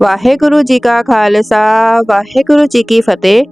ਵਾਹਿਗੁਰੂ ਜੀ ਕਾ ਖਾਲਸਾ, ਵਾਹਿਗੁਰੂ ਜੀ ਕੀ ਫਤਿਹ।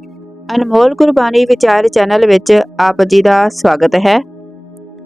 ਅਨਮੋਲ ਗੁਰਬਾਣੀ ਵਿਚਾਰ ਚੈਨਲ ਵਿੱਚ ਆਪ ਜੀ ਦਾ ਸਵਾਗਤ ਹੈ।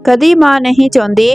ਕਦੀ ਮਾਂ ਨਹੀਂ ਚਾਹੁੰਦੀ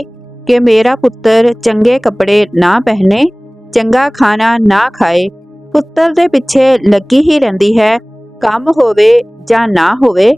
ਕਿ ਮੇਰਾ ਪੁੱਤਰ ਚੰਗੇ ਕੱਪੜੇ ਨਾ ਪਹਿਨੇ, ਚੰਗਾ ਖਾਣਾ ਨਾ ਖਾਏ। ਪੁੱਤਰ ਦੇ ਪਿੱਛੇ ਲੱਗੀ ਹੀ ਰਹਿੰਦੀ ਹੈ, ਕੰਮ ਹੋਵੇ ਜਾਂ ਨਾ ਹੋਵੇ,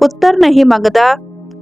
ਪੁੱਤਰ ਨਹੀਂ ਮੰਗਦਾ,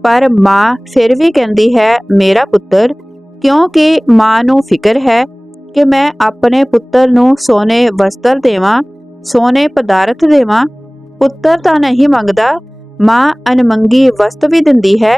ਪਰ ਮਾਂ ਫਿਰ ਵੀ ਕਹਿੰਦੀ ਹੈ, ਮੇਰਾ ਪੁੱਤਰ, ਕਿਉਂਕਿ ਮਾਂ ਨੂੰ ਫਿਕਰ ਹੈ ਕਿ ਮੈਂ ਆਪਣੇ ਪੁੱਤਰ ਨੂੰ ਸੋਨੇ ਵਸਤਰ ਦੇਵਾਂ, ਸੋਨੇ ਪਦਾਰਥ ਦੇਵਾਂ। ਪੁੱਤਰ ਤਾਂ ਨਹੀਂ ਮੰਗਦਾ, ਮਾਂ ਅਨਮੰਗੀ ਵਸਤ ਵੀ ਦਿੰਦੀ ਹੈ।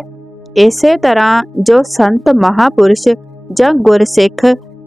ਇਸੇ ਤਰ੍ਹਾਂ ਜੋ ਸੰਤ ਮਹਾਪੁਰਸ਼ ਜਾਂ ਗੁਰਸਿੱਖ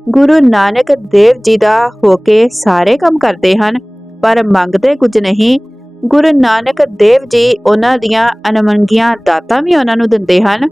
ਗੁਰੂ ਨਾਨਕ ਦੇਵ ਜੀ ਦਾ ਹੋ ਕੇ ਸਾਰੇ ਕੰਮ ਕਰਦੇ ਹਨ, ਪਰ ਮੰਗਦੇ ਕੁਝ ਨਹੀਂ। ਗੁਰੂ ਨਾਨਕ ਦੇਵ ਜੀ ਉਹਨਾਂ ਦੀਆਂ ਅਨਮੰਗੀਆਂ ਦਾਤਾਂ ਵੀ ਉਹਨਾਂ ਨੂੰ ਦਿੰਦੇ ਹਨ।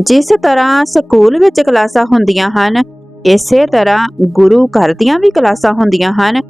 ਜਿਸ ਤਰ੍ਹਾਂ ਸਕੂਲ ਵਿੱਚ ਕਲਾਸਾਂ ਹੁੰਦੀਆਂ ਹਨ ਇਸੇ ਤਰ੍ਹਾਂ ਗੁਰੂ ਘਰ ਦੀਆਂ ਵੀ ਕਲਾਸਾਂ ਹੁੰਦੀਆਂ ਹਨ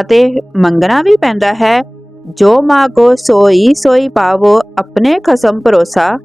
ਅਤੇ ਮੰਗਣਾ ਵੀ ਪੈਂਦਾ ਹੈ, ਜੋ ਮਾਂ ਮਾਗੋ ਸੋਈ ਸੋਈ ਪਾਵੋ ਆਪਣੇ ਖਸਮ ਭਰੋਸਾ,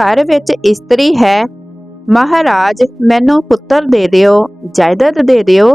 ਘਰ ਵਿੱਚ ਇਸਤਰੀ ਹੈ, ਮਹਾਰਾਜ ਮੈਨੂੰ ਪੁੱਤਰ ਦੇ ਦਿਓ, ਜਾਇਦਾਦ ਦੇ ਦਿਓ,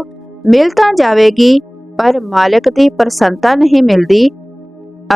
ਮਿਲ ਤਾਂ ਜਾਵੇਗੀ, ਪਰ ਮਾਲਕ ਦੀ ਪ੍ਰਸੰਨਤਾ ਨਹੀਂ ਮਿਲਦੀ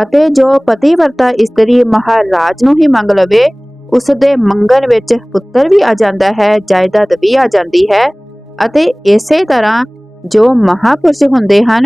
ਅਤੇ ਜੋ ਪਤੀਵਰਤਾ ਇਸਤਰੀ ਮਹਾਰਾਜ ਨੂੰ ਹੀ ਮੰਗ ਲਵੇ ਉਸ ਦੇ ਮੰਗਣ ਵਿੱਚ ਪੁੱਤਰ ਵੀ ਆ ਜਾਂਦਾ ਹੈ, ਜਾਇਦਾਦ ਵੀ ਆ ਜਾਂਦੀ ਹੈ। ਅਤੇ ਇਸੇ ਤਰ੍ਹਾਂ ਜੋ ਮਹਾਪੁਰਸ਼ ਹੁੰਦੇ ਹਨ,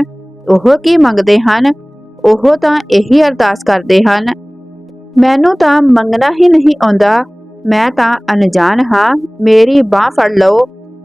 ਉਹ ਕੀ ਮੰਗਦੇ ਹਨ? ਉਹ ਤਾਂ ਇਹੀ ਅਰਦਾਸ ਕਰਦੇ ਹਨ। ਮੈਨੂੰ ਤਾਂ ਮੰਗਣਾ ਹੀ ਨਹੀਂ ਆਉਂਦਾ। ਮੈਂ ਤਾਂ ਅਣਜਾਣ ਹਾਂ। ਮੇਰੀ ਬਾਹ ਫੜ ਲਓ।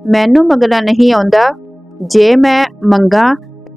ਮੈਨੂੰ ਮੰਗਣਾ ਨਹੀਂ ਆਉਂਦਾ। ਜੇ ਮੈਂ ਮੰਗਾ,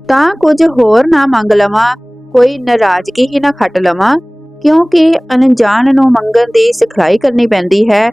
ਤਾਂ ਕੁਝ ਹੋਰ ਨਾ ਮੰਗ ਲਵਾਂ। ਕੋਈ ਨਾਰਾਜ਼ਗੀ ਹੀ ਨਾ ਖੱਟ ਲਵਾਂ। ਕਿਉਂਕਿ ਅਣਜਾਣ ਨੂੰ ਮੰਗਣ ਦੀ ਸਿਖਲਾਈ ਕਰਨੀ ਪੈਂਦੀ ਹੈ।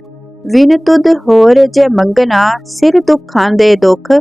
ਵਿਨ ਤੁਧ ਹੋਰ ਜੇ ਮੰਗਣਾ, ਸਿਰ ਦੁੱਖਾਂ ਦੇ ਦੁੱਖ।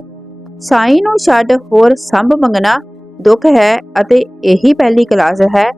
ਸਾਈ ਨੂੰ ਛੱਡ ਹੋਰ ਸੰਭ ਮੰਗਣਾ, ਦੁੱਖ ਹੈ ਅਤੇ ਇਹੀ ਪਹਿਲੀ ਕਲਾਸ ਹੈ।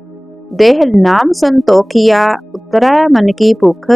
ਦੇਹ ਨਾਮ ਸੰਤੋਖੀਆ, ਉਤਰੈ ਮਨ ਕੀ ਭੁੱਖ।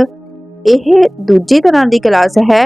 ਇਹ ਦੂਜੀ ਤਰ੍ਹਾਂ ਦੀ ਕਲਾਸ ਹੈ।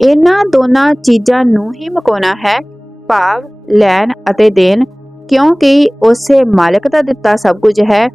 ਇਹਨਾਂ ਦੋਨਾਂ ਚੀਜ਼ਾਂ ਨੂੰ ਹੀ ਮਕਾਉਣਾ ਹੈ, ਭਾਵ, ਲੈਣ ਅਤੇ ਦੇਣ, ਕਿਉਂਕਿ ਉਸੇ ਮਾਲਕ ਦਾ ਦਿੱਤਾ ਸਭ ਕੁਝ ਹੈ।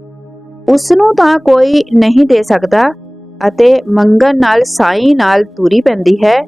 ਉਸ ਨੂੰ ਤਾਂ ਕੋਈ ਨਹੀਂ ਦੇ ਸਕਦਾ। ਅਤੇ ਮੰਗਣ ਨਾਲ, ਸਾਈ ਨਾਲ ਦੂਰੀ ਪੈਂਦੀ ਹੈ।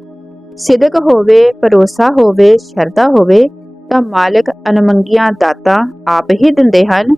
ਸਿਦਕ ਹੋਵੇ, ਭਰੋਸਾ ਹੋਵੇ, ਸ਼ਰਧਾ ਹੋਵੇ, ਤਾਂ ਮਾਲਕ ਅਨਮੰਗੀਆਂ ਦਾਤਾਂ ਆਪ ਹੀ ਦਿੰਦੇ ਹਨ।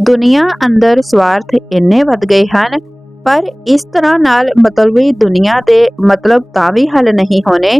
ਦੁਨੀਆ ਅੰਦਰ ਸਵਾਰਥ ਇੰਨੇ ਵੱਧ ਗਏ ਹਨ, ਪਰ ਇਸ ਤਰ੍ਹਾਂ ਨਾਲ ਮਤਲਬੀ ਦੁਨੀਆ ਦੇ ਮਤਲਬ ਤਾਂ ਵੀ ਹੱਲ ਨਹੀਂ ਹੋਣੇ।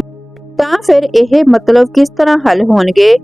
ਤਾਂ ਫਿਰ ਇਹ ਮਤਲਬ ਕਿਸ ਤਰ੍ਹਾਂ ਹੱਲ ਹੋਣਗੇ?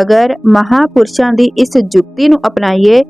ਅਗਰ ਮਹਾਪੁਰਸ਼ਾਂ ਦੀ ਇਸ ਜੁਗਤੀ ਨੂੰ ਅਪਣਾਈਏ,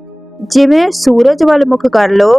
ਜਿਵੇਂ ਸੂਰਜ ਵੱਲ ਮੁਖ ਕਰ ਲੋ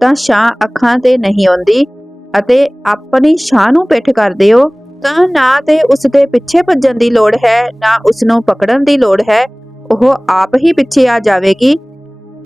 ਤਾਂ ਛਾਂ ਅੱਖਾਂ ਤੇ ਨਹੀਂ ਆਉਂਦੀ ਅਤੇ ਆਪਣੀ ਛਾਂ ਨੂੰ ਪਿੱਠ ਕਰਦੇ ਹੋ ਤਾਂ ਨਾ ਤੇ ਉਸ ਦੇ ਪਿੱਛੇ ਭੱਜਣ ਦੀ ਲੋੜ ਹੈ, ਨਾ ਉਸ ਨੂੰ ਪਕੜਨ ਦੀ ਲੋੜ ਹੈ। ਉਹ ਆਪ ਹੀ ਪਿੱਛੇ ਆ ਜਾਵੇਗੀ।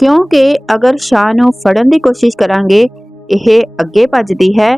ਕਿਉਂਕਿ ਅਗਰ ਛਾਂ ਨੂੰ ਫੜਨ ਦੀ ਕੋਸ਼ਿਸ਼ ਕਰਾਂਗੇ, ਇਹ ਅੱਗੇ ਭੱਜਦੀ ਹੈ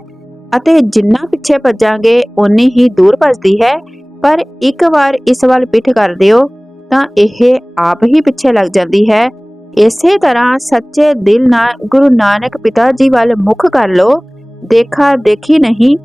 ਅਤੇ ਜਿੰਨਾ ਪਿੱਛੇ ਭੱਜਾਂਗੇ, ਓਨੀ ਹੀ ਦੂਰ ਭੱਜਦੀ ਹੈ। ਪਰ ਇੱਕ ਵਾਰ ਇਸ ਵੱਲ ਪਿੱਠ ਕਰ ਦਿਓ, ਤਾਂ ਇਹ ਆਪ ਹੀ ਪਿੱਛੇ ਲੱਗ ਜਾਂਦੀ ਹੈ। ਇਸੇ ਤਰ੍ਹਾਂ ਸੱਚੇ ਦਿਲ ਨਾਲ ਗੁਰੂ ਨਾਨਕ ਪਿਤਾ ਜੀ ਵੱਲ ਮੁਖ ਕਰ ਲੋ ਦੇਖਾ ਦੇਖੀ ਨਹੀਂ,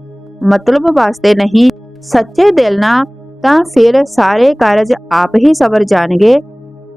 ਮਤਲਬ ਵਾਸਤੇ ਨਹੀਂ। ਸੱਚੇ ਦਿਲ ਨਾਲ ਤਾਂ ਫਿਰ ਸਾਰੇ ਕਾਰਜ ਆਪ ਹੀ ਸਵਰ ਜਾਣਗੇ।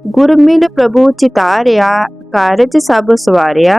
ਗੁਰਮਿਲ ਪ੍ਰਭੂ ਚਿਤਾਰਿਆ, ਕਾਰਜ ਸਭ ਸਵਾਰਿਆ।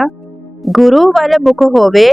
ਗੁਰੂ ਵੱਲ ਮੁਖ ਹੋਵੇ,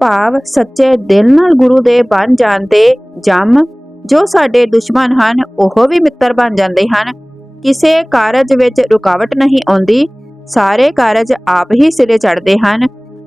ਭਾਵ ਸੱਚੇ ਦਿਲ ਨਾਲ ਗੁਰੂ ਦੇ ਬਣ ਜਾਣ ਤੇ ਜਮ। ਜੋ ਸਾਡੇ ਦੁਸ਼ਮਣ ਹਨ, ਉਹ ਵੀ ਮਿੱਤਰ ਬਣ ਜਾਂਦੇ ਹਨ। ਕਿਸੇ ਕਾਰਜ ਵਿੱਚ ਰੁਕਾਵਟ ਨਹੀਂ ਆਉਂਦੀ। ਸਾਰੇ ਕਾਰਜ ਆਪ ਹੀ ਸਿਰੇ ਚੜਦੇ ਹਨ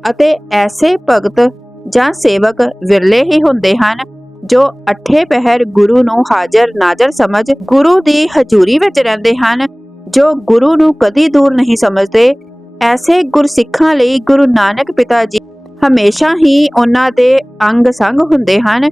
ਅਤੇ ਐਸੇ ਭਗਤ ਜਾਂ ਸੇਵਕ ਵਿਰਲੇ ਹੀ ਹੁੰਦੇ ਹਨ ਜੋ ਅਠੇ ਪਹਿਰ ਗੁਰੂ ਨੂੰ ਹਾਜ਼ਰ ਨਾਜ਼ਰ ਸਮਝ ਗੁਰੂ ਦੀ ਹਜ਼ੂਰੀ ਵਿੱਚ ਰਹਿੰਦੇ ਹਨ, ਜੋ ਗੁਰੂ ਨੂੰ ਕਦੀ ਦੂਰ ਨਹੀਂ ਸਮਝਦੇ। ਐਸੇ ਗੁਰਸਿੱਖਾਂ ਲਈ ਗੁਰੂ ਨਾਨਕ ਪਿਤਾ ਜੀ ਹਮੇਸ਼ਾ ਹੀ ਉਹਨਾਂ ਦੇ ਅੰਗ ਸੰਗ ਹੁੰਦੇ ਹਨ।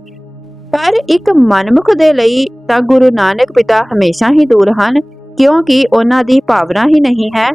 ਪਰ ਇੱਕ ਮਨਮੁਖ ਦੇ ਲਈ ਤਾਂ ਗੁਰੂ ਨਾਨਕ ਪਿਤਾ ਹਮੇਸ਼ਾ ਹੀ ਦੂਰ ਹਨ, ਕਿਉਂਕਿ ਉਹਨਾਂ ਦੀ ਭਾਵਨਾ ਹੀ ਨਹੀਂ ਹੈ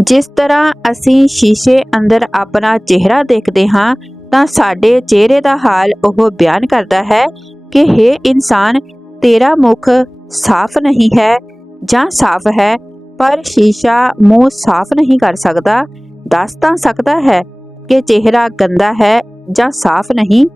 ਜਿਸ ਤਰ੍ਹਾਂ ਅਸੀਂ ਸ਼ੀਸ਼ੇ ਅੰਦਰ ਆਪਣਾ ਚਿਹਰਾ ਦੇਖਦੇ ਹਾਂ, ਤਾਂ ਸਾਡੇ ਚਿਹਰੇ ਦਾ ਹਾਲ ਉਹ ਬਿਆਨ ਕਰਦਾ ਹੈ ਕਿ हे ਇਨਸਾਨ, ਤੇਰਾ ਮੁਖ ਸਾਫ਼ ਨਹੀਂ ਹੈ ਜਾਂ ਸਾਫ਼ ਹੈ, ਪਰ ਸ਼ੀਸ਼ਾ ਮੂੰਹ ਸਾਫ਼ ਨਹੀਂ ਕਰ ਸਕਦਾ। ਦੱਸ ਤਾਂ ਸਕਦਾ ਹੈ ਕਿ ਚਿਹਰਾ ਗੰਦਾ ਹੈ ਜਾਂ ਸਾਫ਼ ਨਹੀਂ,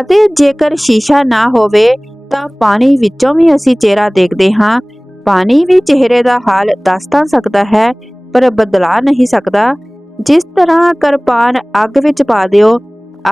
ਅਤੇ ਜੇਕਰ ਸ਼ੀਸ਼ਾ ਨਾ ਹੋਵੇ, ਤਾਂ ਪਾਣੀ ਵਿੱਚੋਂ ਵੀ ਅਸੀਂ ਚਿਹਰਾ ਦੇਖਦੇ ਹਾਂ। ਪਾਣੀ ਵੀ ਚਿਹਰੇ ਦਾ ਹਾਲ ਦੱਸ ਤਾਂ ਸਕਦਾ ਹੈ ਪਰ ਬਦਲਾ ਨਹੀਂ ਸਕਦਾ। ਜਿਸ ਤਰ੍ਹਾਂ ਕਿਰਪਾਨ ਅੱਗ ਵਿੱਚ ਪਾ ਦਿਓ,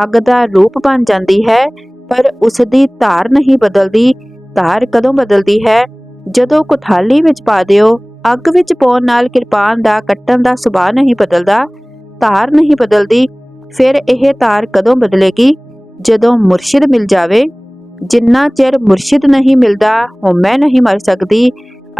ਅੱਗ ਦਾ ਰੂਪ ਬਣ ਜਾਂਦੀ ਹੈ, ਪਰ ਉਸ ਦੀ ਧਾਰ ਨਹੀਂ ਬਦਲਦੀ। ਧਾਰ ਕਦੋਂ ਬਦਲਦੀ ਹੈ? ਜਦੋਂ ਕੁਥਾਲੀ ਵਿੱਚ ਪਾ ਦਿਓ। ਅੱਗ ਵਿੱਚ ਪਾਉਣ ਨਾਲ ਕਿਰਪਾਨ ਦਾ ਕੱਟਣ ਦਾ ਸੁਭਾਅ ਨਹੀਂ ਬਦਲਦਾ। ਧਾਰ ਨਹੀਂ ਬਦਲਦੀ, ਫਿਰ ਇਹ ਧਾਰ ਕਦੋਂ ਬਦਲੇਗੀ? ਜਦੋਂ ਮੁਰਸ਼ਿਦ ਮਿਲ ਜਾਵੇ। ਜਿੰਨਾ ਚਿਰ ਮੁਰਸ਼ਿਦ ਨਹੀਂ ਮਿਲਦਾ, ਹਉਮੈ ਨਹੀਂ ਮਰ ਸਕਦੀ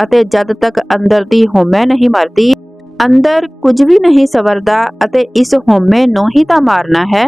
ਅਤੇ ਜਦ ਤੱਕ ਅੰਦਰ ਦੀ ਹਉਮੈ ਨਹੀਂ ਮਰਦੀ ਅੰਦਰ ਕੁਝ ਵੀ ਨਹੀਂ ਸਵਰਦਾ ਅਤੇ ਇਸ ਹੋਮੇ ਨੂੰ ਹੀ ਤਾਂ ਮਾਰਨਾ ਹੈ।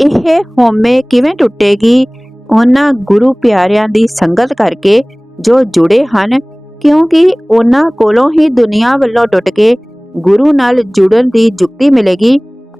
ਇਹ ਹੋਮੇ ਕਿਵੇਂ ਟੁੱਟੇਗੀ? ਉਹਨਾਂ ਗੁਰੂ ਪਿਆਰਿਆਂ ਦੀ ਸੰਗਤ ਕਰਕੇ ਜੋ ਜੁੜੇ ਹਨ, ਕਿਉਂਕਿ ਉਹਨਾਂ ਕੋਲੋਂ ਹੀ ਦੁਨੀਆ ਵੱਲੋਂ ਟੁੱਟ ਕੇ ਗੁਰੂ ਨਾਲ ਜੁੜਨ ਦੀ ਜੁਗਤੀ ਮਿਲੇਗੀ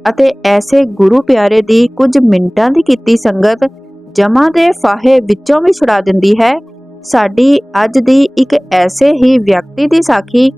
ਅਤੇ ਐਸੇ ਗੁਰੂ ਪਿਆਰੇ ਦੀ ਕੁਝ ਮਿੰਟਾਂ ਦੀ ਕੀਤੀ ਸੰਗਤ ਜਮਾ ਦੇ ਫਾਹੇ ਵਿੱਚੋਂ ਵੀ ਛੁਡਾ ਦਿੰਦੀ ਹੈ। ਸਾਡੀ ਅੱਜ ਦੀ ਇੱਕ ਐਸੇ ਹੀ ਵਿਅਕਤੀ ਦੀ ਸਾਖੀ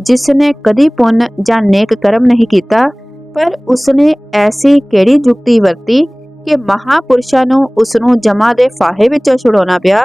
ਜਿਸ ਨੇ ਕਦੀ ਪੁੰਨ ਜਾਂ ਨੇਕ ਕਰਮ ਨਹੀਂ ਕੀਤਾ, ਪਰ ਉਸਨੇ ਐਸੀ ਕਿਹੜੀ ਜੁਗਤੀ ਵਰਤੀ ਕਿ ਮਹਾਪੁਰਸ਼ਾਂ ਨੂੰ ਉਸ ਨੂੰ ਜਮਾ ਦੇ ਫਾਹੇ ਵਿੱਚੋਂ ਛੁਡਾਉਣਾ ਪਿਆ?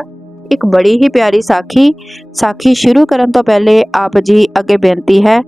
ਇੱਕ ਬੜੀ ਹੀ ਪਿਆਰੀ ਸਾਖੀ ਸਾਖੀ ਸ਼ੁਰੂ ਕਰਨ ਤੋਂ ਪਹਿਲੇ ਆਪ ਜੀ ਅੱਗੇ ਬੇਨਤੀ ਹੈ,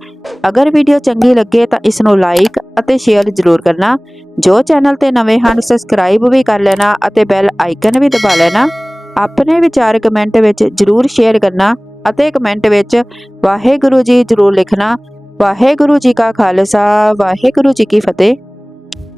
ਅਗਰ ਵੀਡੀਓ ਚੰਗੀ ਲੱਗੇ ਤਾਂ ਇਸ ਨੂੰ ਲਾਈਕ ਅਤੇ ਸ਼ੇਅਰ ਜ਼ਰੂਰ ਕਰਨਾ। ਜੋ ਚੈਨਲ ਤੇ ਨਵੇਂ ਹਨ ਸਬਸਕ੍ਰਾਈਬ ਵੀ ਕਰ ਲੈਣਾ ਅਤੇ ਬੈਲ ਆਈਕਨ ਵੀ ਦਬਾ ਲੈਣਾ। ਆਪਣੇ ਵਿਚਾਰ ਕਮੈਂਟ ਵਿੱਚ ਜ਼ਰੂਰ ਸ਼ੇਅਰ ਕਰਨਾ। ਅਤੇ ਕਮੈਂਟ ਵਿੱਚ ਵਾਹਿਗੁਰੂ ਜੀ ਜ਼ਰੂਰ ਲਿਖਣਾ। ਵਾਹਿਗੁਰੂ ਜੀ ਕਾ ਖਾਲਸਾ, ਵਾਹਿਗੁਰੂ ਜੀ ਕੀ ਫਤਿਹ।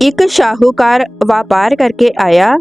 ਇੱਕ ਸ਼ਾਹੂਕਾਰ ਵਪਾਰ ਕਰਕੇ ਆਇਆ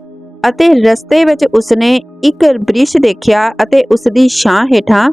ਅਤੇ ਰਸਤੇ ਵਿੱਚ ਉਸਨੇ ਇੱਕ ਬ੍ਰਿਸ਼ ਦੇਖਿਆ ਅਤੇ ਉਸ ਦੀ ਛਾਂ ਹੇਠਾਂ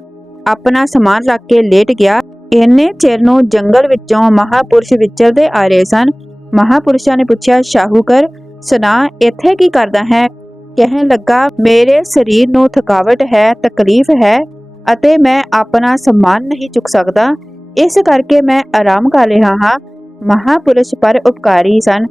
ਆਪਣਾ ਸਮਾਨ ਰੱਖ ਕੇ ਲੇਟ ਗਿਆ। ਇੰਨੇ ਚਿਰ ਨੂੰ ਜੰਗਲ ਵਿੱਚੋਂ ਮਹਾਪੁਰਸ਼ ਵਿਚਰਦੇ ਆ ਰਹੇ ਸਨ। ਮਹਾਪੁਰਸ਼ਾਂ ਨੇ ਪੁੱਛਿਆ, ਸ਼ਾਹੂਕਾਰ, ਸੁਣਾ, ਇੱਥੇ ਕੀ ਕਰਦਾ ਹੈ? ਕਹਿਣ ਲੱਗਾ, ਮੇਰੇ ਸਰੀਰ ਨੂੰ ਥਕਾਵਟ ਹੈ, ਤਕਲੀਫ ਹੈ। ਅਤੇ ਮੈਂ ਆਪਣਾ ਸਮਾਨ ਨਹੀਂ ਚੁੱਕ ਸਕਦਾ। ਇਸ ਕਰਕੇ ਮੈਂ ਆਰਾਮ ਕਰ ਰਿਹਾ ਹਾਂ। ਮਹਾਪੁਰਸ਼ ਪਰ ਉਪਕਾਰੀ ਸਨ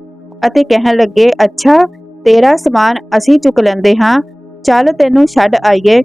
ਅਤੇ ਕਹਿਣ ਲੱਗੇ, ਅੱਛਾ, ਤੇਰਾ ਸਮਾਨ ਅਸੀਂ ਚੁੱਕ ਲੈਂਦੇ ਹਾਂ। ਚੱਲ ਤੈਨੂੰ ਛੱਡ ਆਈਏ।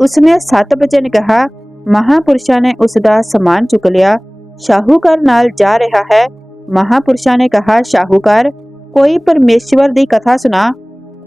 ਉਸਨੇ ਸੱਤ ਵਚਨ ਕਿਹਾ। ਮਹਾਪੁਰਸ਼ਾਂ ਨੇ ਉਸ ਦਾ ਸਮਾਨ ਚੁੱਕ ਲਿਆ। ਸ਼ਾਹੂਕਾਰ ਨਾਲ ਜਾ ਰਿਹਾ ਹੈ। ਮਹਾਪੁਰਸ਼ਾਂ ਨੇ ਕਿਹਾ, ਸ਼ਾਹੂਕਾਰ, ਕੋਈ ਪਰਮੇਸ਼ਵਰ ਦੀ ਕਥਾ ਸੁਣਾ।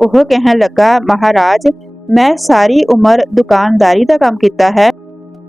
ਉਹ ਕਹਿਣ ਲੱਗਾ, ਮਹਾਰਾਜ ਮੈਂ ਸਾਰੀ ਉਮਰ ਦੁਕਾਨਦਾਰੀ ਦਾ ਕੰਮ ਕੀਤਾ ਹੈ।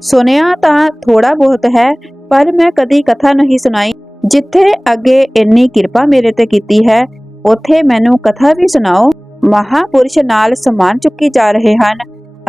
ਸੁਨਿਆ ਤਾਂ ਥੋੜਾ ਬਹੁਤ ਹੈ, ਪਰ ਮੈਂ ਕਦੀ ਕਥਾ ਨਹੀਂ ਸੁਣਾਈ। ਜਿੱਥੇ ਅੱਗੇ ਇੰਨੀ ਕਿਰਪਾ ਮੇਰੇ ਤੇ ਕੀਤੀ ਹੈ, ਉਥੇ ਮੈਨੂੰ ਕਥਾ ਵੀ ਸੁਣਾਓ। ਮਹਾਪੁਰਸ਼ ਨਾਲ ਸਮਾਨ ਚੁੱਕੀ ਜਾ ਰਹੇ ਹਨ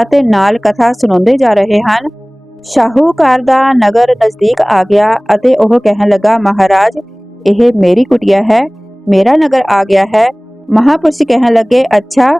ਅਤੇ ਨਾਲ ਕਥਾ ਸੁਣਾਉਂਦੇ ਜਾ ਰਹੇ ਹਨ। ਸ਼ਾਹੂਕਾਰ ਦਾ ਨਗਰ ਨਜ਼ਦੀਕ ਆ ਗਿਆ ਅਤੇ ਉਹ ਕਹਿਣ ਲੱਗਾ, ਮਹਾਰਾਜ, ਇਹ ਮੇਰੀ ਕੁਟਿਆ ਹੈ, ਮੇਰਾ ਨਗਰ ਆ ਗਿਆ ਹੈ। ਮਹਾਪੁਰਸ਼ ਕਹਿਣ ਲੱਗੇ, ਅੱਛਾ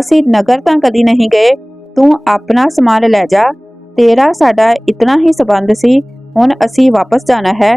ਅਸੀਂ ਨਗਰ ਤਾਂ ਕਦੀ ਨਹੀਂ ਗਏ। ਤੂੰ ਆਪਣਾ ਸਮਾਨ ਲੈ ਜਾ। ਤੇਰਾ ਸਾਡਾ ਇਤਨਾ ਹੀ ਸਬੰਧ ਸੀ। ਹੁਣ ਅਸੀਂ ਵਾਪਸ ਜਾਣਾ ਹੈ।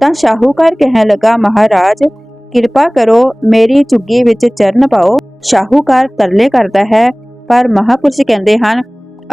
ਤਾਂ ਸ਼ਾਹੂਕਾਰ ਕਹਿਣ ਲੱਗਾ, ਮਹਾਰਾਜ, ਕਿਰਪਾ ਕਰੋ ਮੇਰੀ ਝੁੱਗੀ ਵਿੱਚ ਚਰਨ ਪਾਓ। ਸ਼ਾਹੂਕਾਰ ਤਰਲੇ ਕਰਦਾ ਹੈ, ਪਰ ਮਹਾਪੁਰਸ਼ ਕਹਿੰਦੇ ਹਨ,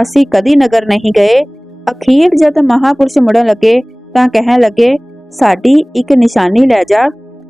ਅਸੀਂ ਕਦੀ ਨਗਰ ਨਹੀਂ ਗਏ। ਅਖੀਰ ਜਦ ਮਹਾਪੁਰਸ਼ ਮੁੜਨ ਲੱਗੇ, ਤਾਂ ਕਹਿਣ ਲੱਗੇ, ਸਾਡੀ ਇੱਕ ਨਿਸ਼ਾਨੀ ਲੈ ਜਾ।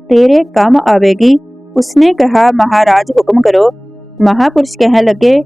ਤੇਰੇ ਕੰਮ ਆਵੇਗੀ। ਉਸਨੇ ਕਿਹਾ, ਮਹਾਰਾਜ, ਹੁਕਮ ਕਰੋ। ਮਹਾਪੁਰਸ਼ ਕਹਿਣ ਲੱਗੇ,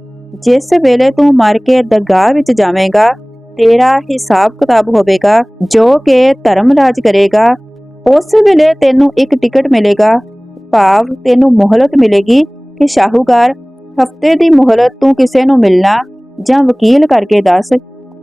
ਜਿਸ ਵੇਲੇ ਤੂੰ ਮਰ ਕੇ ਦਰਗਾਹ ਵਿੱਚ ਜਾਵੇਂਗਾ, ਤੇਰਾ ਹਿਸਾਬ ਕਿਤਾਬ ਹੋਵੇਗਾ, ਜੋ ਕਿ ਧਰਮਰਾਜ ਕਰੇਗਾ। ਉਸ ਵੇਲੇ ਤੈਨੂੰ ਇੱਕ ਟਿਕਟ ਮਿਲੇਗਾ। ਭਾਵ ਤੈਨੂੰ ਮੋਹਲਤ ਮਿਲੇਗੀ ਕਿ ਸ਼ਾਹੂਕਾਰ, ਹਫ਼ਤੇ ਦੀ ਮੋਹਲਤ ਤੂੰ ਕਿਸੇ ਨੂੰ ਮਿਲਣਾ ਜਾਂ ਵਕੀਲ ਕਰਕੇ ਦੱਸ।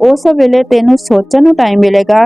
ਉਸ ਵੇਲੇ ਤੈਨੂੰ ਸੋਚਣ ਨੂੰ ਟਾਈਮ ਮਿਲੇਗਾ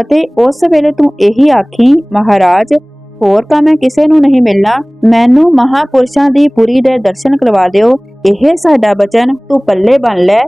ਅਤੇ ਉਸ ਵੇਲੇ ਤੂੰ ਇਹੀ ਆਖੀ, ਮਹਾਰਾਜ ਹੋਰ ਤਾਂ ਮੈਂ ਕਿਸੇ ਨੂੰ ਨਹੀਂ ਮਿਲਣਾ। ਮੈਨੂੰ ਮਹਾਪੁਰਸ਼ਾਂ ਦੀ ਪੁਰੀ ਦੇ ਦਰਸ਼ਨ ਕਰਵਾ ਦਿਓ। ਇਹ ਸਾਡਾ ਬਚਨ, ਤੂੰ ਪੱਲੇ ਬਣ ਲੈ,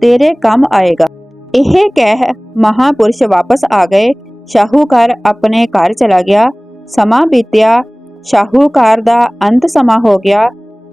ਤੇਰੇ ਕੰਮ ਆਏਗਾ। ਇਹ ਕਹਿ ਮਹਾਪੁਰਸ਼ ਵਾਪਸ ਆ ਗਏ। ਸ਼ਾਹੂਕਾਰ ਆਪਣੇ ਘਰ ਚਲਾ ਗਿਆ। ਸਮਾਂ ਬੀਤਿਆ। ਸ਼ਾਹੂਕਾਰ ਦਾ ਅੰਤ ਸਮਾਂ ਹੋ ਗਿਆ।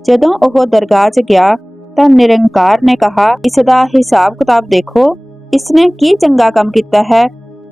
ਜਦੋਂ ਉਹ ਦਰਗਾਹ 'ਚ ਗਿਆ, ਤਾਂ ਨਿਰੰਕਾਰ ਨੇ ਕਿਹਾ ਇਸ ਦਾ ਹਿਸਾਬ ਕਿਤਾਬ ਦੇਖੋ। ਇਸਨੇ ਕੀ ਚੰਗਾ ਕੰਮ ਕੀਤਾ ਹੈ?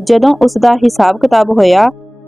ਜਦੋਂ ਉਸ ਦਾ ਹਿਸਾਬ ਕਿਤਾਬ ਹੋਇਆ,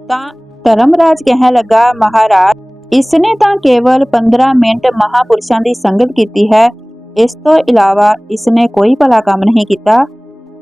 ਤਾਂ ਧਰਮਰਾਜ ਕਹਿਣ ਲੱਗਾ, ਮਹਾਰਾਜ ਇਸਨੇ ਤਾਂ ਕੇਵਲ 15 ਮਿੰਟ ਮਹਾਪੁਰਸ਼ਾਂ ਦੀ ਸੰਗਤ ਕੀਤੀ ਹੈ। ਇਸ ਤੋਂ ਇਲਾਵਾ ਇਸਨੇ ਕੋਈ ਭਲਾ ਕੰਮ ਨਹੀਂ ਕੀਤਾ।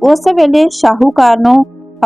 ਉਸ ਵੇਲੇ ਸ਼ਾਹੂਕਾਰ ਨੂੰ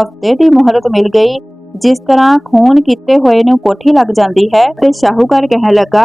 ਹਫ਼ਤੇ ਦੀ ਮੁਹਲਤ ਮਿਲ ਗਈ। ਜਿਸ ਤਰ੍ਹਾਂ ਖੂਨ ਕੀਤੇ ਹੋਏ ਨੂੰ ਕੋਠੀ ਲੱਗ ਜਾਂਦੀ ਹੈ, ਤੇ ਸ਼ਾਹੂਕਾਰ ਕਹਿਣ ਲੱਗਾ,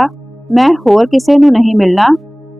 ਮੈਂ ਹੋਰ ਕਿਸੇ ਨੂੰ ਨਹੀਂ ਮਿਲਣਾ।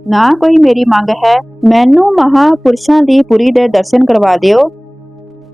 ਨਾ ਕੋਈ ਮੇਰੀ ਮੰਗ ਹੈ। ਮੈਨੂੰ ਮਹਾਪੁਰਸ਼ਾਂ ਦੀ ਪੁਰੀ ਦੇ ਦਰਸ਼ਨ ਕਰਵਾ ਦਿਓ।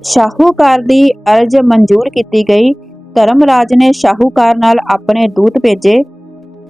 ਸ਼ਾਹੂਕਾਰ ਦੀ ਅਰਜ਼ ਮਨਜ਼ੂਰ ਕੀਤੀ ਗਈ। ਧਰਮਰਾਜ ਨੇ ਸ਼ਾਹੂਕਾਰ ਨਾਲ ਆਪਣੇ ਦੂਤ ਭੇਜੇ।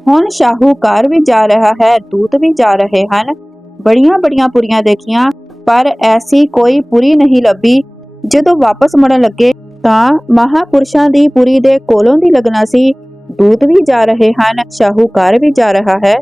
ਹੁਣ ਸ਼ਾਹੂਕਾਰ ਵੀ ਜਾ ਰਿਹਾ ਹੈ, ਦੂਤ ਵੀ ਜਾ ਰਹੇ ਹਨ। ਬੜੀਆਂ ਬੜੀਆਂ ਪੁਰੀਆਂ ਦੇਖੀਆਂ, ਪਰ ਐਸੀ ਕੋਈ ਪੁਰੀ ਨਹੀਂ ਲੱਭੀ। ਜਦੋਂ ਵਾਪਸ ਮੁੜਨ ਲੱਗੇ, ਤਾਂ ਮਹਾਪੁਰਸ਼ਾਂ ਦੀ ਪੁਰੀ ਦੇ ਕੋਲੋਂ ਦੀ ਲੱਗਣਾ ਸੀ। ਦੂਤ ਵੀ ਜਾ ਰਹੇ ਹਨ, ਸ਼ਾਹੂਕਾਰ ਵੀ ਜਾ ਰਿਹਾ ਹੈ।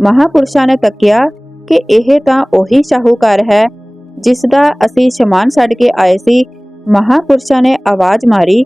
ਮਹਾਪੁਰਸ਼ਾਂ ਨੇ ਤੱਕਿਆ ਕਿ ਇਹ ਤਾਂ ਉਹੀ ਸ਼ਾਹੂਕਾਰ ਹੈ, ਜਿਸ ਦਾ ਅਸੀਂ ਸ਼ਮਾਨ ਛੱਡ ਕੇ ਆਏ ਸੀ। ਮਹਾਪੁਰਸ਼ਾਂ ਨੇ ਆਵਾਜ਼ ਮਾਰੀ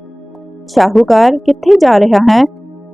ਸ਼ਾਹੂਕਾਰ ਕਿੱਥੇ ਜਾ ਰਿਹਾ ਹੈ?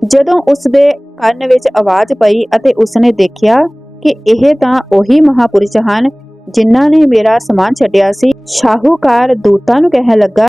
ਜਦੋਂ ਉਸ ਦੇ ਕੰਨ ਵਿੱਚ ਆਵਾਜ਼ ਪਈ ਅਤੇ ਉਸਨੇ ਦੇਖਿਆ ਕਿ ਇਹ ਤਾਂ ਉਹੀ ਮਹਾਪੁਰਸ਼ ਹਨ ਜਿਨ੍ਹਾਂ ਨੇ ਮੇਰਾ ਸਮਾਨ ਛੱਡਿਆ ਸੀ, ਸ਼ਾਹੂਕਾਰ ਦੂਤਾਂ ਨੂੰ ਕਹਿਣ ਲੱਗਾ,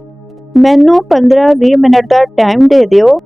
ਮੈਨੂੰ 15-20 ਮਿੰਟ ਦਾ ਟਾਈਮ ਦੇ ਦਿਓ,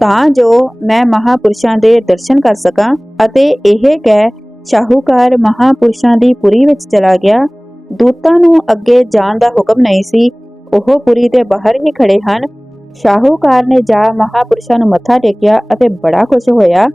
ਤਾਂ ਜੋ ਮੈਂ ਮਹਾਪੁਰਸ਼ਾਂ ਦੇ ਦਰਸ਼ਨ ਕਰ ਸਕਾਂ। ਅਤੇ ਇਹ ਕਹਿ ਸ਼ਾਹੂਕਾਰ ਮਹਾਪੁਰਸ਼ਾਂ ਦੀ ਪੁਰੀ ਵਿੱਚ ਚਲਾ ਗਿਆ। ਦੂਤਾਂ ਨੂੰ ਅੱਗੇ ਜਾਣ ਦਾ ਹੁਕਮ ਨਹੀਂ ਸੀ, ਉਹ ਪੁਰੀ ਦੇ ਬਾਹਰ ਹੀ ਖੜੇ ਹਨ। ਸ਼ਾਹੂਕਾਰ ਨੇ ਜਾ ਮਹਾਪੁਰਸ਼ਾਂ ਨੂੰ ਮੱਥਾ ਟੇਕਿਆ ਅਤੇ ਬੜਾ ਖੁਸ਼ ਹੋਇਆ।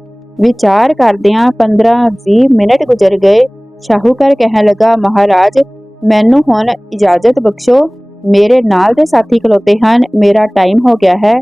ਵਿਚਾਰ ਕਰਦਿਆਂ 15-20 ਮਿੰਟ ਗੁਜ਼ਰ ਗਏ। ਸ਼ਾਹੂਕਾਰ ਕਹਿਣ ਲੱਗਾ, ਮਹਾਰਾਜ, ਮੈਨੂੰ ਹੁਣ ਇਜਾਜ਼ਤ ਬਖਸ਼ੋ। ਮੇਰੇ ਨਾਲ ਦੇ ਸਾਥੀ ਖਲੋਤੇ ਹਨ। ਮੇਰਾ ਟਾਈਮ ਹੋ ਗਿਆ ਹੈ।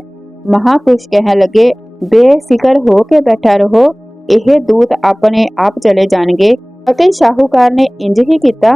ਮਹਾਪੁਰਸ਼ ਕਹਿਣ ਲੱਗੇ, ਬੇਫਿਕਰ ਹੋ ਕੇ ਬੈਠਾ ਰਹੋ। ਇਹ ਦੂਤ ਆਪਣੇ ਆਪ ਚਲੇ ਜਾਣਗੇ। ਅਤੇ ਸ਼ਾਹੂਕਾਰ ਨੇ ਇੰਜ ਹੀ ਕੀਤਾ।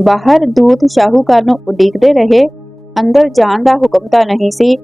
ਬਾਹਰ ਦੂਤ ਸ਼ਾਹੂਕਾਰ ਨੂੰ ਉਡੀਕਦੇ ਰਹੇ। ਅੰਦਰ ਜਾਣ ਦਾ ਹੁਕਮ ਤਾਂ ਨਹੀਂ ਸੀ।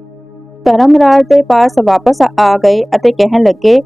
ਧਰਮਰਾਜ ਦੇ ਪਾਸ ਵਾਪਸ ਆ ਗਏ ਅਤੇ ਕਹਿਣ ਲੱਗੇ,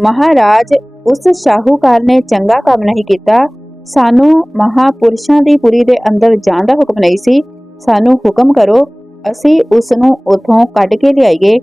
ਮਹਾਰਾਜ, ਉਸ ਸ਼ਾਹੂਕਾਰ ਨੇ ਚੰਗਾ ਕੰਮ ਨਹੀਂ ਕੀਤਾ। ਸਾਨੂੰ ਮਹਾਪੁਰਸ਼ਾਂ ਦੀ ਪੁਰੀ ਦੇ ਅੰਦਰ ਜਾਣ ਦਾ ਹੁਕਮ ਨਹੀਂ ਸੀ। ਸਾਨੂੰ ਹੁਕਮ ਕਰੋ, ਅਸੀਂ ਉਸ ਨੂੰ ਉਥੋਂ ਕੱਢ ਕੇ ਲਿਆਈਏ।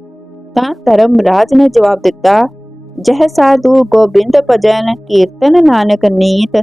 ਤਾਂ ਧਰਮਰਾਜ ਨੇ ਜਵਾਬ ਦਿੱਤਾ, ਜਹ ਸਾਧੂ ਗੋਬਿੰਦ ਭਜਨ ਕੀਰਤਨ ਨਾਨਕ ਨੀਤ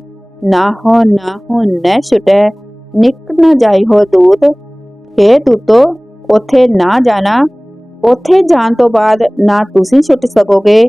ਨਾ ਹੋ ਨਾ ਹੋ ਨੈ ਛੁਟੈ, ਨਿਕ ਨਾ ਜਾਈ ਹੋ ਦੂਤ। हे ਦੂਤੋ, ਉਥੇ ਨਾ ਜਾਣਾ। ਉੱਥੇ ਜਾਣ ਤੋਂ ਬਾਅਦ ਨਾ ਤੁਸੀਂ ਛੁੱਟ ਸਕੋਗੇ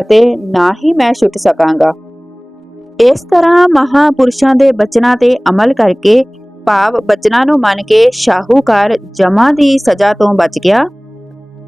ਅਤੇ ਨਾ ਹੀ ਮੈਂ ਛੁੱਟ ਸਕਾਂਗਾ। ਇਸ ਤਰ੍ਹਾਂ ਮਹਾਪੁਰਸ਼ਾਂ ਦੇ ਬਚਨਾਂ ਤੇ ਅਮਲ ਕਰਕੇ ਭਾਵ ਬਚਨਾਂ ਨੂੰ ਮੰਨ ਕੇ ਸ਼ਾਹੂਕਾਰ ਜਮਾ ਦੀ ਸਜ਼ਾ ਤੋਂ ਬਚ ਗਿਆ।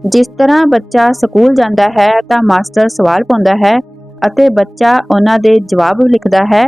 ਜਿਸ ਤਰ੍ਹਾਂ ਬੱਚਾ ਸਕੂਲ ਜਾਂਦਾ ਹੈ ਤਾਂ ਮਾਸਟਰ ਸਵਾਲ ਪਾਉਂਦਾ ਹੈ ਅਤੇ ਬੱਚਾ ਉਹਨਾਂ ਦੇ ਜਵਾਬ ਲਿਖਦਾ ਹੈ।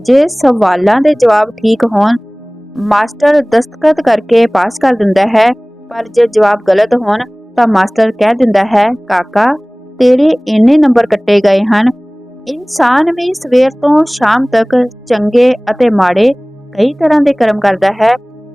ਜੇ ਸਵਾਲਾਂ ਦੇ ਜਵਾਬ ਠੀਕ ਹੋਣ, ਮਾਸਟਰ ਦਸਤਖਤ ਕਰਕੇ ਪਾਸ ਕਰ ਦਿੰਦਾ ਹੈ, ਪਰ ਜੇ ਜਵਾਬ ਗਲਤ ਹੋਣ ਤਾਂ ਮਾਸਟਰ ਕਹਿ ਦਿੰਦਾ ਹੈ, ਕਾਕਾ, ਤੇਰੇ ਇੰਨੇ ਨੰਬਰ ਕੱਟੇ ਗਏ ਹਨ। ਇਨਸਾਨ ਵੀ ਸਵੇਰ ਤੋਂ ਸ਼ਾਮ ਤੱਕ ਚੰਗੇ ਅਤੇ ਮਾੜੇ ਕਈ ਤਰ੍ਹਾਂ ਦੇ ਕਰਮ ਕਰਦਾ ਹੈ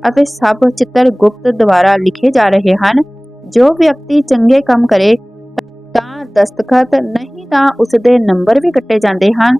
ਅਤੇ ਸਭ ਚਿੱਤਰ ਗੁਪਤ ਦੁਆਰਾ ਲਿਖੇ ਜਾ ਰਹੇ ਹਨ। ਜੋ ਵਿਅਕਤੀ ਚੰਗੇ ਕੰਮ ਕਰੇ, ਤਾਂ ਦਸਤਖਤ ਨਹੀਂ ਤਾਂ ਉਸ ਦੇ ਨੰਬਰ ਵੀ ਕੱਟੇ ਜਾਂਦੇ ਹਨ।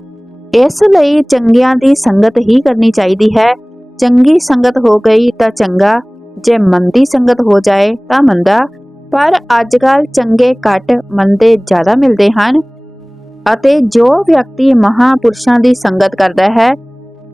ਇਸ ਲਈ ਚੰਗਿਆਂ ਦੀ ਸੰਗਤ ਹੀ ਕਰਨੀ ਚਾਹੀਦੀ ਹੈ। ਚੰਗੀ ਸੰਗਤ ਹੋ ਗਈ ਤਾਂ ਚੰਗਾ, ਜੇ ਮੰਦੀ ਸੰਗਤ ਹੋ ਜਾਏ ਤਾਂ ਮੰਦਾ। ਪਰ ਅੱਜਕੱਲ ਚੰਗੇ ਘੱਟ ਮੰਦੇ ਜ਼ਿਆਦਾ ਮਿਲਦੇ ਹਨ ਅਤੇ ਜੋ ਵਿਅਕਤੀ ਮਹਾਪੁਰਸ਼ਾਂ ਦੀ ਸੰਗਤ ਕਰਦਾ ਹੈ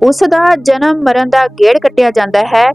ਉਸ ਦਾ ਜਨਮ ਮਰਨ ਦਾ ਗੇੜ ਕੱਟਿਆ ਜਾਂਦਾ ਹੈ।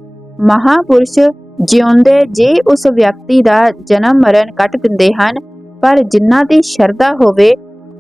ਮਹਾਪੁਰਸ਼ ਜਿਉਂਦੇ ਜੇ ਉਸ ਵਿਅਕਤੀ ਦਾ ਜਨਮ ਮਰਨ ਕੱਟ ਦਿੰਦੇ ਹਨ, ਪਰ ਜਿਨ੍ਹਾਂ ਦੀ ਸ਼ਰਧਾ ਹੋਵੇ,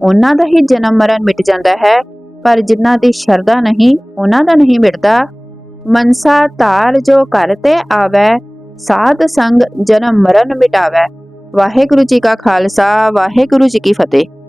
ਉਹਨਾਂ ਦਾ ਹੀ ਜਨਮ ਮਰਨ ਮਿਟ ਜਾਂਦਾ ਹੈ। ਪਰ ਜਿਨ੍ਹਾਂ ਦੀ ਸ਼ਰਧਾ ਨਹੀਂ, ਉਹਨਾਂ ਦਾ ਨਹੀਂ ਮਿਟਦਾ। ਮਨਸਾ ਤਾਰ ਜੋ ਘਰ ਤੇ ਆਵੈ ਸਾਧ ਸੰਗ ਜਨਮ ਮਰਨ ਮਿਟਾਵੈ। ਵਾਹਿਗੁਰੂ ਜੀ ਕਾ ਖਾਲਸਾ ਵਾਹਿਗੁਰੂ ਜੀ ਕੀ ਫਤਿਹ।